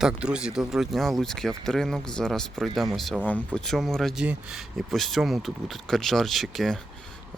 Так, друзі, доброго дня, Луцький авторинок. Зараз пройдемося вам по цьому раді. І по цьому тут будуть каджарчики,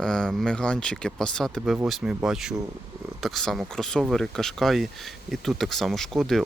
е, меганчики, пасати Б8 бачу, е, так само кросовери, кашкаї. І тут так само шкоди,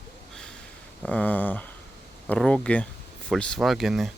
е, роги, фольксвагени.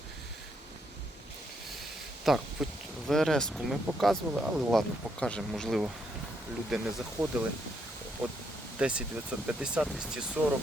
Так, ВРС-ку ми показували, але ладно, покажемо, можливо, люди не заходили. От 10 950, 240.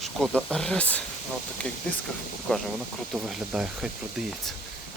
Шкода РС на таких дисках покаже, вона круто виглядає, хай продається.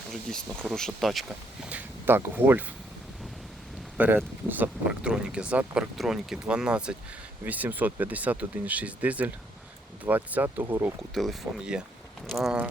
Вже дійсно хороша тачка. Так, гольф. Перед за парктроніки, зад парктроніки 12 850 1.6 дизель 20-го року телефон є. На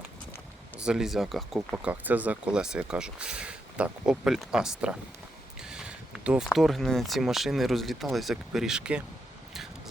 залізяках, ковпаках. Це за колеса я кажу. Так, Opel Astra. До вторгнення ці машини розліталися як пиріжки.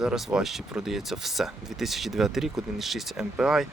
Зараз важче продається все. 2009 рік, 1,6 MPI,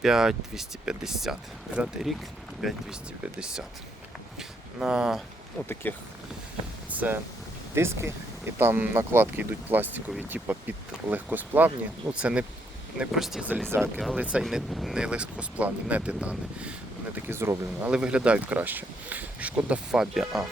5250. 9 рік 5250. На ну, таких це диски, і там накладки йдуть пластикові, типу під легкосплавні. Ну, це не, не прості залізаки, але це і не, не легкосплавні, не титани. Вони такі зроблені, але виглядають краще. Шкода Фабія А.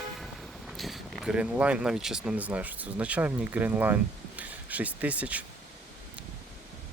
Greenline, навіть чесно не знаю, що це означає в ній Greenline. 6 тисяч.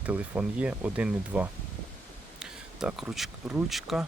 Телефон є 1,2. Так, ручка, ручка.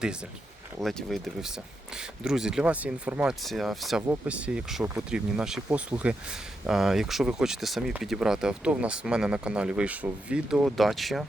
Дизель. Ледь видивився. Друзі, для вас є інформація вся в описі, якщо потрібні наші послуги. Якщо ви хочете самі підібрати авто, в нас в мене на каналі вийшло відео, дача.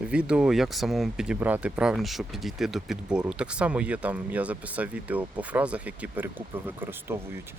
Відео, як самому підібрати правильно, щоб підійти до підбору. Так само є там, я записав відео по фразах, які перекупи використовують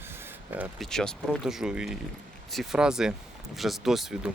е, під час продажу. І ці фрази вже з досвіду.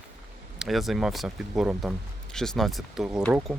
Я займався підбором там 16-го року.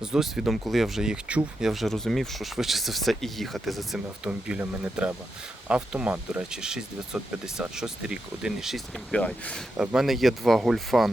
З досвідом, коли я вже їх чув, я вже розумів, що швидше за все і їхати за цими автомобілями не треба. Автомат, до речі, 6950, 6 рік, 1,6 MPI. В мене є два гольфа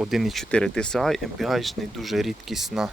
1,4 TSI, MPI-шний, дуже рідкісна,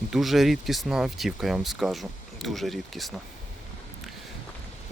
дуже рідкісна автівка, я вам скажу. Дуже рідкісна.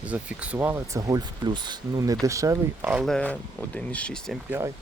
Зафіксували, це Golf Plus. Ну не дешевий, але 1,6 MPI.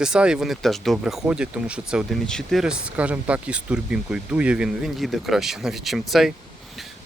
TSI вони теж добре ходять, тому що це 1,4, скажімо так, і з турбінкою. Дує він, він їде краще навіть, чим цей.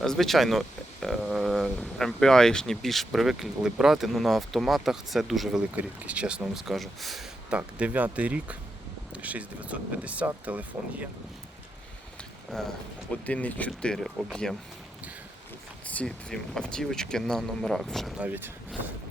Е, Звичайно, MPI-шні більш привикли брати, ну на автоматах це дуже велика рідкість, чесно вам скажу. Так, 9 рік, 6950, телефон є. Е, 1,4 об'єм. Ці дві автівочки на номерах вже навіть.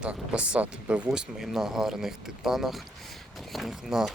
Так, Passat B8 на гарних титанах, на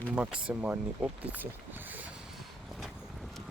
максимальній оптиці.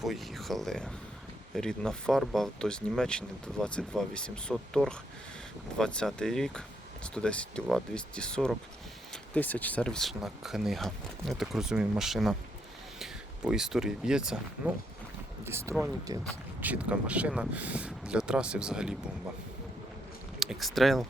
Поїхали. Рідна фарба, авто з Німеччини до 22 800 торг, 20 рік, 110 кВт, 240 тисяч сервісна книга. Я так розумію, машина по історії б'ється. Ну, дістроніки, чітка машина. Для траси взагалі бомба. X-Trail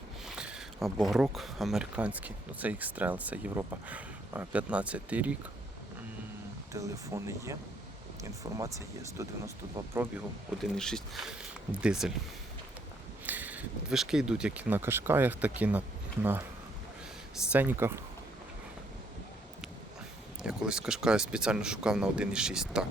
або рок американський. Ну це X-Trail, це Європа. 15 рік. Телефони є. Інформація є. 192 пробігу, 1,6 дизель. Движки йдуть як на кашкаях, так і на, на сценіках. Я колись кашкаю спеціально шукав на 1,6. Так,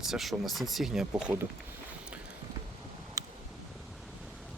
це що у нас інсігнія, походу.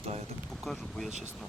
Так, я так покажу, бо я чесно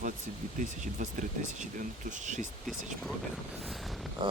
22 тисячі, 23 тисячі, 96 тисяч пробіг.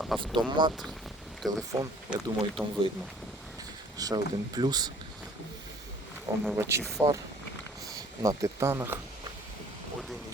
Автомат, телефон, я думаю, там видно. Ще один плюс. Омивачі фар на титанах.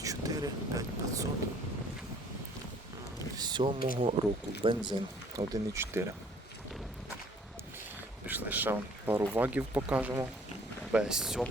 1,4, 5500. Сьомого року бензин 1,4. Пішли ще пару вагів покажемо. Б7.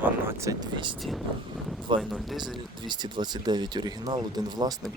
12200, 2.0 дизель, 229 оригінал, один власник,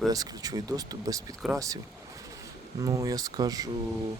без ключовий доступ, без підкрасів. Ну, я скажу,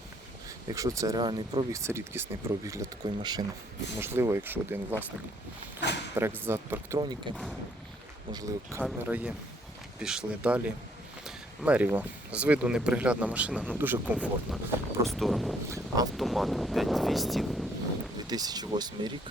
якщо це реальний пробіг, це рідкісний пробіг для такої машини. Можливо, якщо один власник. Перек зад парктроніки, можливо, камера є. Пішли далі. Меріво. З виду неприглядна машина, але дуже комфортна, простора. Автомат 5200, 2008 рік.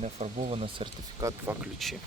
Не фарбовано, сертифікат, два ключі.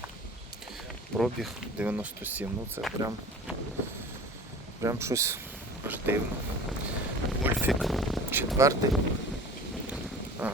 Пробіг 97. Ну це прям, прям щось аж дивно. Вольфік четвертий. А,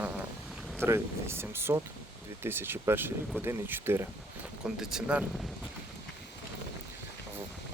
3800, 2001 рік, 1,4. Кондиціонер.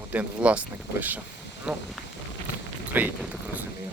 Один власник пише. Ну, в Україні, так розумію.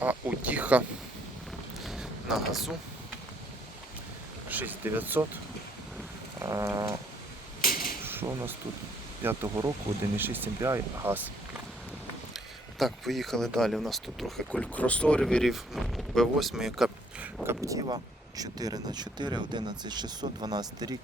А у Тіха на газу 6900. А, Що у нас тут? 5-го року 1,6 MPI газ. Так, поїхали далі. У нас тут трохи кросоверів. B8 кап... Captiva 4х4, 11600, 12 рік.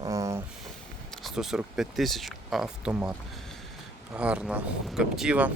А, 145 тисяч автомат. Гарна Captiva,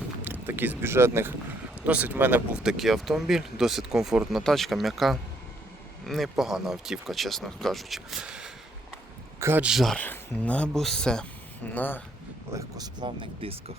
такий з бюджетних. Досить в мене був такий автомобіль, досить комфортна тачка, м'яка. Непогана автівка, чесно кажучи. Каджар на босе, на легкосплавних дисках.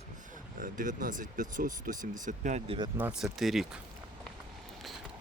Е, 19500, 175, 19 рік.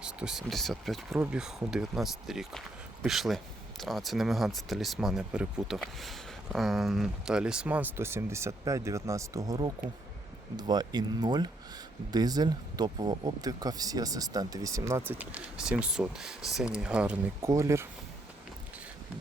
175 пробіг у 19 рік. Пішли. А, це не Меган, це талісман, я перепутав. Ем, Талісман 175 19 року. 2.0, дизель, топова оптика, всі асистенти 18700. Синій гарний колір.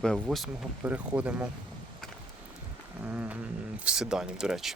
Б8 переходимо. В седані, до речі.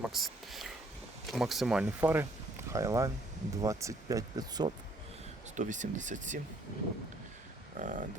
Макс... Максимальні фари. Highline 25500, 187, е,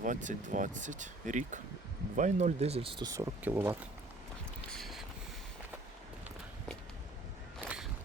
2020 рік. 2.0 дизель 140 кВт.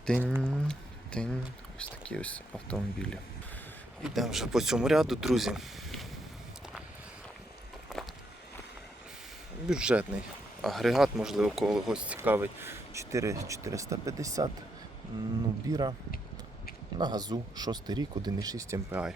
Тинь, тинь. Ось такі ось автомобілі. Йдемо вже по цьому ряду, друзі. Бюджетний агрегат, можливо, когось цікавить. 4450 Нубіра на газу 6 рік, 1,6 MPI.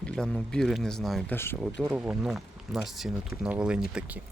Для Нубіри не знаю, дешево дорого, ну у нас ціни тут на Волині такі.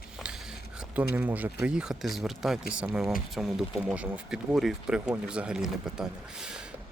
Хто не може приїхати, звертайтеся, ми вам в цьому допоможемо. В підборі і в пригоні взагалі не питання.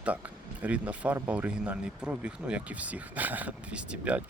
Так, рідна фарба, оригінальний пробіг, ну як і всіх, 205.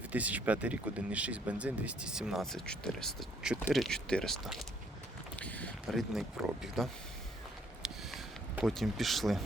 2005 рік, 1,6 бензин, 217 400. 4400. Рідний пробіг, да? Потім пішли.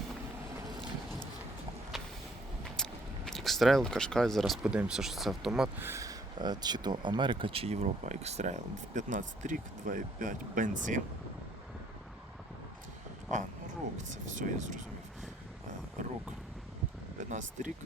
X-Trail, Кашкай, зараз подивимося, що це автомат. Е, Чи то Америка, чи Європа X-Trail. 15 рік, 2,5 бензин. А, ну рок, це все, я зрозумів. Е, Рок 15 рік,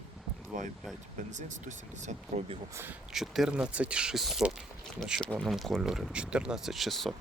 2,5 бензин, 170 пробігу. 14600 на червоному кольорі. 14600.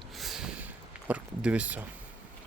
Парк- Дивися,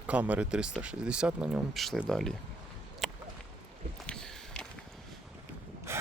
камери 360 на ньому пішли далі.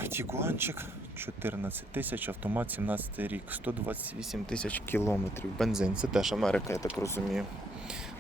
Тігуанчик 14 тисяч, автомат 17 рік, 128 тисяч кілометрів. Бензин, це теж Америка, я так розумію.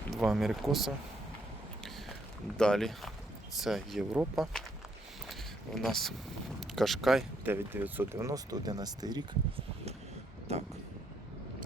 Два Америкоса. Далі це Європа. У нас Кашкай 9990, 11 рік. Так,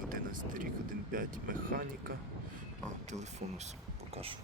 11 рік, 1.5 механіка. А, телефон ось покажу.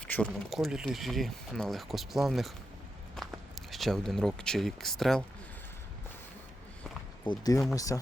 В чорному кольорі на легкосплавних. Ще один рок чи рік стрел. Подивимося.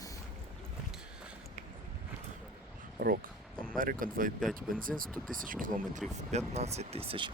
Рок. Америка 2,5 бензин 100 тисяч кілометрів, 15 тисяч,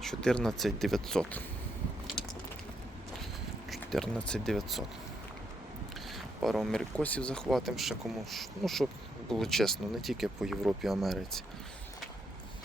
14 900. 14 900. Пару америкосів захватимо ще кому. Ну, щоб було чесно, не тільки по Європі, Америці.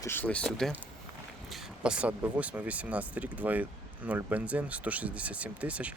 Пішли сюди. Passat B8, 18 рік, 2,0 бензин, 167 тисяч,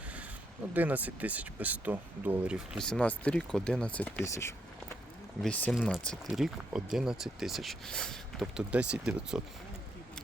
11 тисяч без 100 доларів. 18 рік 11 тисяч. 18 рік 11 тисяч. Тобто 10 900.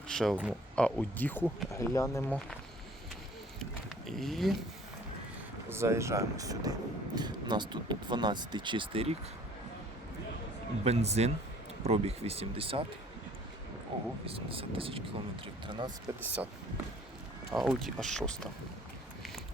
Ще одну аудіху глянемо. І заїжджаємо сюди. У нас тут 12 чистий рік. Бензин, пробіг 80. Ого, 80 тисяч кілометрів, 1350. Audi A6.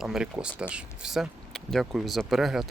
Америкос теж. Все. Дякую за перегляд.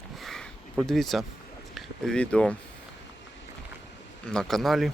Подивіться відео на каналі.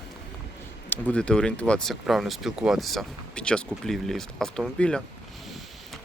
Будете орієнтуватися, як правильно спілкуватися під час купівлі автомобіля.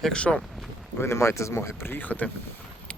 Якщо ви не маєте змоги приїхати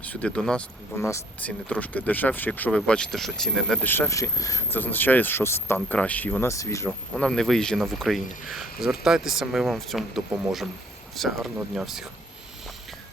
сюди до нас, бо у нас ціни трошки дешевші. Якщо ви бачите, що ціни не дешевші, це означає, що стан кращий, вона свіжа, вона не виїжджена в Україні. Звертайтеся, ми вам в цьому допоможемо. Все гарного дня всіх.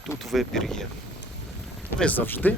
Тут вибір є. Не завжди,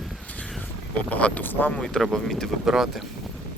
бо багато хламу і треба вміти вибирати.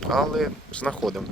Але знаходимо.